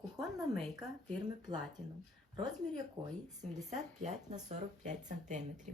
Кухонна мийка фірми Platinum, розмір якої 75 на 45 см.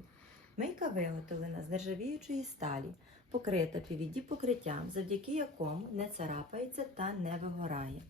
Мийка виготовлена з нержавіючої сталі, покрита PVD покриттям, завдяки якому не царапається та не вигорає.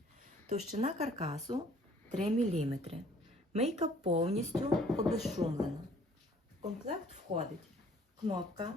Товщина каркасу 3 мм. Мийка повністю обезшумлена. В комплект входить кнопка,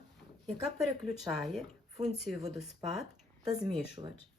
яка переключає функцію водоспад та змішувач,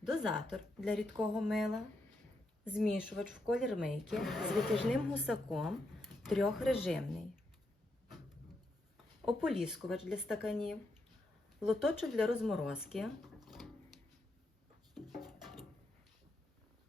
дозатор для рідкого мила, змішувач в колір мийки з витяжним гусаком трьохрежимний, ополіскувач для стаканів, лоточок для розморозки,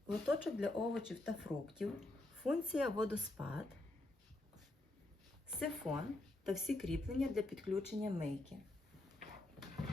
лоточок для овочів та фруктів, функція водоспад, сифон та всі кріплення для підключення мийки.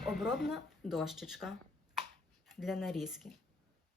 Обробна дощечка для нарізки.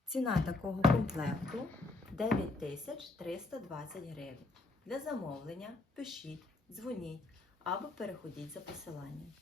Ціна такого комплекту 9320 гривень. Для замовлення пишіть, дзвоніть або переходіть за посиланням.